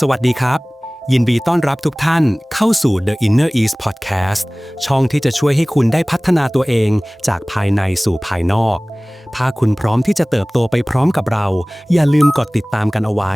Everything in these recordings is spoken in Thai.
สวัสดีครับ ยินดีต้อนรับทุกท่านเข้าสู่ The Inner East Podcast ช่องที่จะช่วยให้คุณได้พัฒนาตัวเองจากภายในสู่ภายนอก ถ้าคุณพร้อมที่จะเติบโตไปพร้อมกับเรา อย่าลืมกดติดตามกันเอาไว้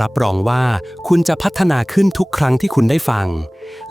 รับรองว่าคุณจะพัฒนาขึ้นทุกครั้งที่คุณได้ฟัง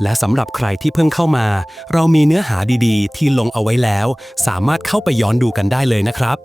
และสำหรับใครที่เพิ่งเข้ามา เรามีเนื้อหาดีๆ ที่ลงเอาไว้แล้ว สามารถเข้าไปย้อนดูกันได้เลยนะครับ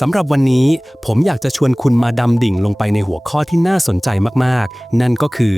สำหรับวันนี้ผมอยากจะชวนคุณมาดำดิ่งลงไปในหัวข้อที่น่าสนใจมากๆ นั่นก็คือ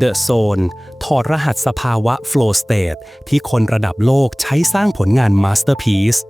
The Zone ถอดรหัสสภาวะ Flow State ที่คนระดับโลกใช้สร้างผลงาน Masterpiece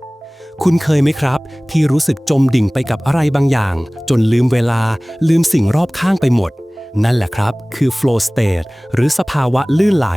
คุณเคยไหมครับ ที่รู้สึกจมดิ่งไปกับอะไรบางอย่าง จนลืมเวลาลืมสิ่งรอบข้างไปหมด นั่นแหละครับ คือ flow state หรือสภาวะลื่นไหล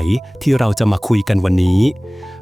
ที่เราจะมาคุยกันวันนี้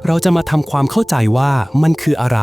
เราจะมาทำความเข้าใจว่ามันคืออะไร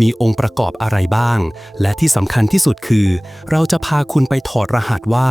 มีองค์ประกอบอะไรบ้าง และที่สำคัญที่สุดคือ เราจะพาคุณไปถอดรหัสว่า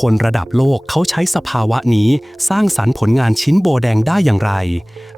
คนระดับโลกเขาใช้สภาวะนี้ สร้างสรรค์ผลงานชิ้นโบแดงได้อย่างไร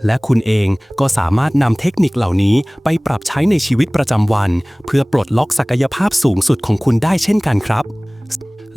และคุณเองก็สามารถนำเทคนิคเหล่านี้ไปปรับใช้ในชีวิตประจำวัน เพื่อปลดล็อกศักยภาพสูงสุดของคุณได้เช่นกันครับ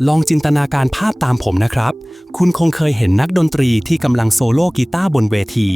ลองจินตนาการภาพตามผมนะครับ คุณคงเคยเห็นนักดนตรีที่กำลังโซโล่กีตาร์บนเวที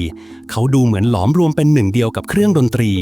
เขาดูเหมือนหลอมรวมเป็นหนึ่งเดียวกับเครื่องดนตรี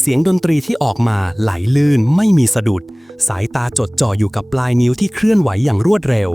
เสียงดนตรีที่ออกมาไหลลื่นไม่มีสะดุด สายตาจดจ่ออยู่กับปลายนิ้วที่เคลื่อนไหวอย่างรวดเร็ว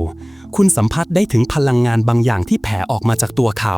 คุณสัมผัสได้ถึงพลังงานบางอย่างที่แผ่ออกมาจากตัวเขา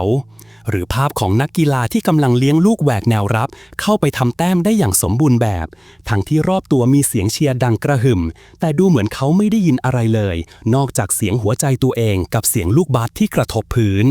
หรือภาพของนักกีฬาที่กำลังเลี้ยงลูกแหวกแนวรับ เข้าไปทำแต้มได้อย่างสมบูรณ์แบบ ทั้งที่รอบตัวมีเสียงเชียร์ดังกระหึ่ม แต่ดูเหมือนเขาไม่ได้ยินอะไรเลย นอกจากเสียงหัวใจตัวเองกับเสียงลูกบาสที่กระทบพื้น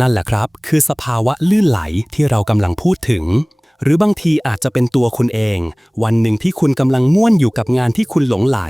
นั่นแหละครับ คือสภาวะลื่นไหลที่เรากำลังพูดถึง หรือบางทีอาจจะเป็นตัวคุณเอง วันหนึ่งที่คุณกำลังง่วนอยู่กับงานที่คุณหลงไหล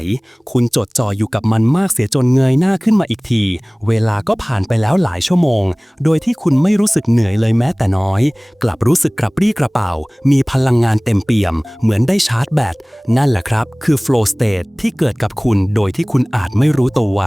คุณจดจ่ออยู่กับมันมากเสียจนเงยหน้าขึ้นมาอีกที เวลาก็ผ่านไปแล้วหลายชั่วโมง โดยที่คุณไม่รู้สึกเหนื่อยเลยแม้แต่น้อย กลับรู้สึกกระปรี้กระเป๋า มีพลังงานเต็มเปี่ยม เหมือนได้ชาร์จแบตนั่นแหละครับ คือ flow state ที่เกิดกับคุณโดยที่คุณอาจไม่รู้ตัว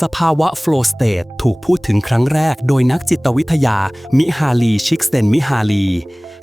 สภาวะ flow state ถูกพูดถึงครั้งแรกโดยนักจิตวิทยา มิฮาลี ชิกเซนมิฮาลี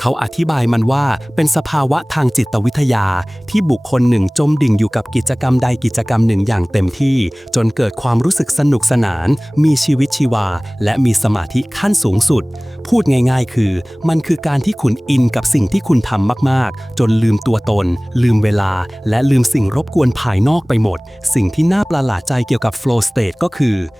เขาอธิบายมันว่าเป็นสภาวะทางจิตวิทยาที่บุคคลหนึ่งจมดิ่งอยู่กับกิจกรรมใดกิจกรรมหนึ่งอย่างเต็มที่ จนเกิดความรู้สึกสนุกสนาน มีชีวิตชีวา และมีสมาธิขั้นสูงสุด พูดง่ายๆ คือ มันคือการที่คุณอินกับสิ่งที่คุณทำมากๆ จนลืมตัวตน ลืมเวลา และลืมสิ่งรบกวนภายนอกไปหมด สิ่งที่น่าประหลาดใจเกี่ยวกับ flow ก็คือ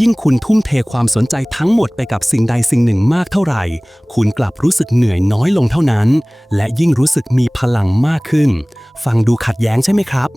ยิ่งคุณทุ่มเทความสนใจทั้งหมดไปกับสิ่งใดสิ่งหนึ่งมากเท่าไหร่ คุณกลับรู้สึกเหนื่อยน้อยลงเท่านั้น และยิ่งรู้สึกมีพลังมากขึ้น ฟังดูขัดแย้งใช่ไหมครับ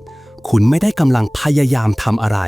คุณไม่ได้กำลังพยายามทำอะไร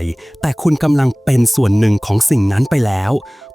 แต่คุณกำลังเป็นส่วนหนึ่งของสิ่งนั้นไปแล้ว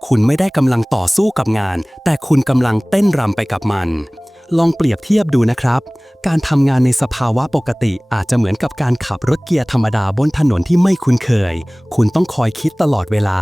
คุณไม่ได้กำลังต่อสู้กับงาน แต่คุณกำลังเต้นรำไปกับมัน ลองเปรียบเทียบดูนะครับ การทำงานในสภาวะปกติอาจจะเหมือนกับการขับรถเกียร์ธรรมดาบนถนนที่ไม่คุ้นเคย คุณต้องคอยคิดตลอดเวลา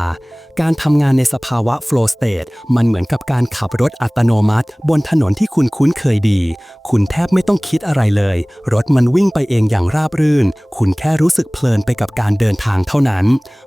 การทำงานในสภาวะ flow state มันเหมือนกับการขับรถอัตโนมัติ บนถนนที่คุณคุ้นเคยดี คุณแทบไม่ต้องคิดอะไรเลย รถมันวิ่งไปเองอย่างราบรื่น คุณแค่รู้สึกเพลินไปกับการเดินทางเท่านั้น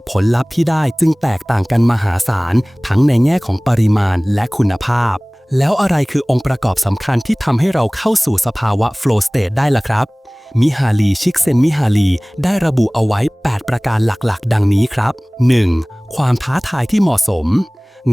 ผลลัพธ์ที่ได้จึงแตกต่างกันมหาศาลทั้งในแง่ของปริมาณและคุณภาพ แล้วอะไรคือองค์ประกอบสำคัญที่ทำให้เราเข้าสู่สภาวะ flow state ได้ล่ะครับ มิฮาลีชิกเซนมิฮาลีได้ระบุเอาไว้ 8 ประการหลักๆ ดังนี้ครับ 1. ความท้าทายที่เหมาะสม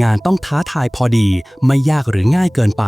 งานต้องท้าทายพอดี ไม่ยากหรือง่ายเกินไป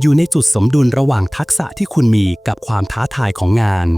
อยู่ในจุดสมดุลระหว่างทักษะที่คุณมีกับความท้าทายของงาน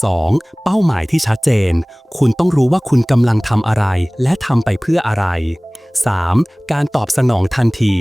2. เป้าหมายที่ชัดเจน คุณต้องรู้ว่าคุณกำลังทำอะไร และทำไปเพื่ออะไร 3. การตอบสนองทันที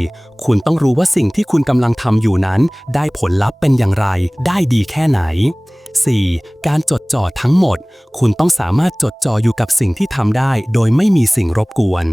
คุณต้องรู้ว่าสิ่งที่คุณกำลังทำอยู่นั้น ได้ผลลัพธ์เป็นอย่างไร ได้ดีแค่ไหน 4. การจดจ่อทั้งหมด คุณต้องสามารถจดจ่ออยู่กับสิ่งที่ทำได้ โดยไม่มีสิ่งรบกวน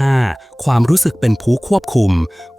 5. ความรู้สึกเป็นผู้ควบคุม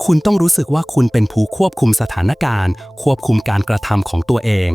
คุณต้องรู้สึกว่าคุณเป็นผู้ควบคุมสถานการณ์ ควบคุมการกระทำของตัวเอง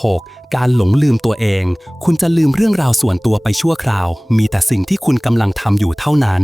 6. การหลงลืมตัวเอง คุณจะลืมเรื่องราวส่วนตัวไปชั่วคราว มีแต่สิ่งที่คุณกำลังทำอยู่เท่านั้น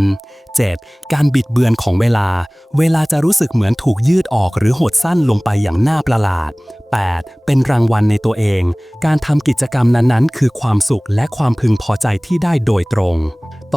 7. การบิดเบือนของเวลา เวลาจะรู้สึกเหมือนถูกยืดออกหรือหดสั้นลงไปอย่างน่าประหลาด 8. เป็นรางวัลในตัวเอง การทำกิจกรรมนั้นๆ คือความสุขและความพึงพอใจที่ได้โดยตรง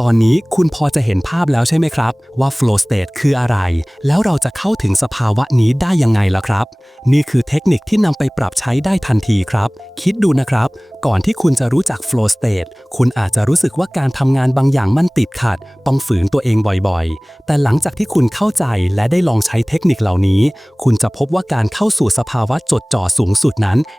ตอนนี้คุณพอจะเห็นภาพแล้วใช่ไหมครับ ว่า flow state คืออะไร แล้วเราจะเข้าถึงสภาวะนี้ได้ยังไงล่ะครับ นี่คือเทคนิคที่นำไปปรับใช้ได้ทันทีครับ คิดดูนะครับ ก่อนที่คุณจะรู้จัก flow state คุณอาจจะรู้สึกว่าการทำงานบางอย่างมันติดขัด ต้องฝืนตัวเองวบ่อยๆ แต่หลังจากที่คุณเข้าใจและได้ลองใช้เทคนิคเหล่านี้ คุณจะพบว่าการเข้าสู่สภาวะจดจ่อสูงสุดนั้น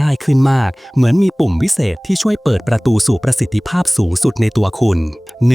ง่ายขึ้นมาก เหมือนมีปุ่มวิเศษที่ช่วยเปิดประตูสู่ประสิทธิภาพสูงสุดในตัวคุณ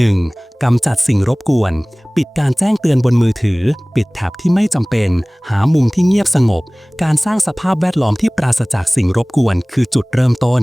1. กำจัดสิ่งรบกวนปิดการแจ้งเตือนบนมือถือ ปิดแท็บที่ไม่จำเป็น หามุมที่เงียบสงบ การสร้างสภาพแวดล้อมที่ปราศจากสิ่งรบกวนคือจุดเริ่มต้น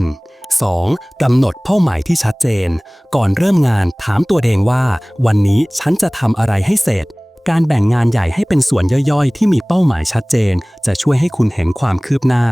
2. กำหนดเป้าหมายที่ชัดเจน ก่อนเริ่มงานถามตัวเองว่า วันนี้ฉันจะทำอะไรให้เสร็จ การแบ่งงานใหญ่ให้เป็นส่วนย่อยๆ ที่มีเป้าหมายชัดเจน จะช่วยให้คุณเห็นความคืบหน้า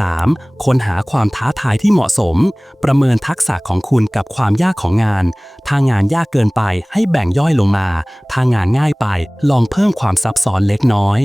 3. ค้นหาความท้าทายที่เหมาะสม ประเมินทักษะของคุณกับความยากของงาน ถ้างานยากเกินไปให้แบ่งย่อยลงมา ถ้างานง่ายไปลองเพิ่มความซับซ้อนเล็กน้อย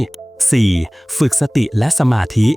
4. ฝึกสติและสมาธิ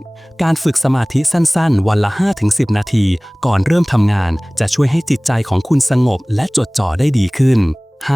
การฝึกสมาธิสั้นๆ วันละ 5-10 นาที ก่อนเริ่มทำงาน จะช่วยให้จิตใจของคุณสงบและจดจ่อได้ดีขึ้น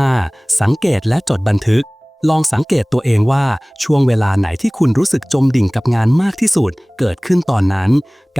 5. สังเกตและจดบันทึก ลองสังเกตตัวเองว่าช่วงเวลาไหนที่คุณรู้สึกจมดิ่งกับงานมากที่สุด เกิดขึ้นตอนนั้น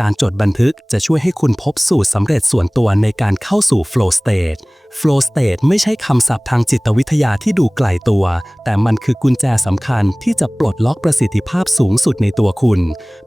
การจดบันทึกจะช่วยให้คุณพบสูตรสำเร็จส่วนตัวในการเข้าสู่ flow state flow state ไม่ใช่คำศัพท์ทางจิตวิทยาที่ดูไกลตัว แต่มันคือกุญแจสำคัญที่จะปลดล็อกประสิทธิภาพสูงสุดในตัวคุณ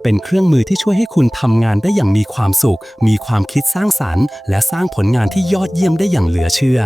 เป็นเครื่องมือที่ช่วยให้คุณทำงานได้อย่างมีความสุข มีความคิดสร้างสรรค์ และสร้างผลงานที่ยอดเยี่ยมได้อย่างเหลือเชื่อ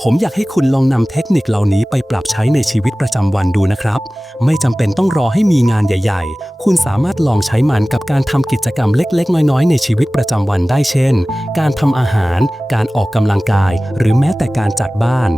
ผมอยากให้คุณลองนำเทคนิคเหล่านี้ไปปรับใช้ในชีวิตประจำวันดูนะครับ ไม่จำเป็นต้องรอให้มีงานใหญ่ ๆ คุณสามารถลองใช้มันกับการทำกิจกรรมเล็กๆ น้อยๆ ในชีวิตประจำวันได้เช่น การทำอาหาร การออกกำลังกาย หรือแม้แต่การจัดบ้าน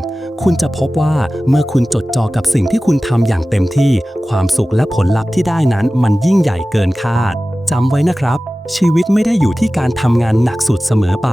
คุณจะพบว่าเมื่อคุณจดจ่อกับสิ่งที่คุณทำอย่างเต็มที่ ความสุขและผลลัพธ์ที่ได้นั้นมันยิ่งใหญ่เกินคาดจำไว้นะครับ ชีวิตไม่ได้อยู่ที่การทำงานหนักสุดเสมอไป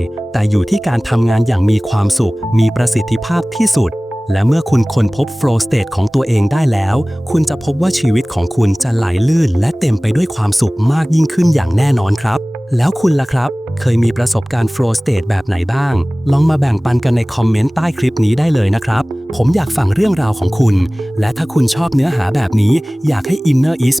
แต่อยู่ที่การทำงานอย่างมีความสุข มีประสิทธิภาพที่สุด และเมื่อคุณค้นพบ flow state ของตัวเองได้แล้ว คุณจะพบว่าชีวิตของคุณจะไหลลื่น และเต็มไปด้วยความสุขมากยิ่งขึ้นอย่างแน่นอนครับ แล้วคุณล่ะครับ เคยมีประสบการณ์ flow state แบบไหนบ้าง ลองมาแบ่งปันกันในคอมเมนต์ใต้คลิปนี้ได้เลยนะครับ ผมอยากฟังเรื่องราวของคุณ และถ้าคุณชอบเนื้อหาแบบนี้ อยากให้ Inner East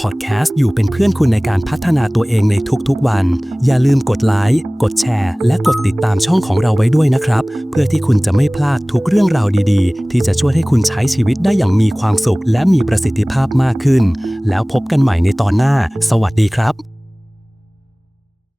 Podcast อยู่เป็นเพื่อนคุณในการพัฒนาตัวเองในทุกๆวัน อย่าลืมกดไลค์กดแชร์ และกดติดตามช่องของเราไว้ด้วยนะครับ เพื่อที่คุณจะไม่พลาดทุกเรื่องราวดีๆ ที่จะช่วยให้คุณใช้ชีวิตได้อย่างมีความสุข และมีประสิทธิภาพมากขึ้น แล้วพบกันใหม่ในตอนหน้า สวัสดีครับ